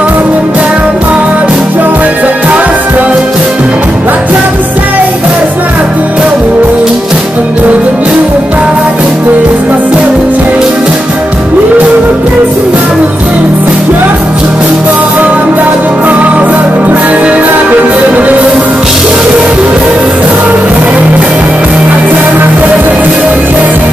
Oh.